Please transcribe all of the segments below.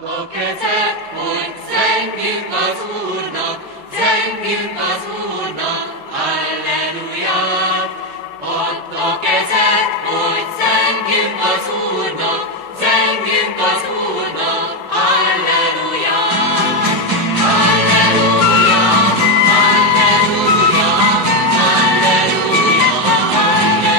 Look at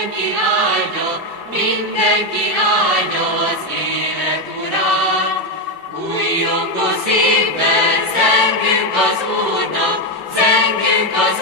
Mindenki áldja, mindenki áldja az élet urát. Újongó szívvel zengünk az Úrnak, zengünk az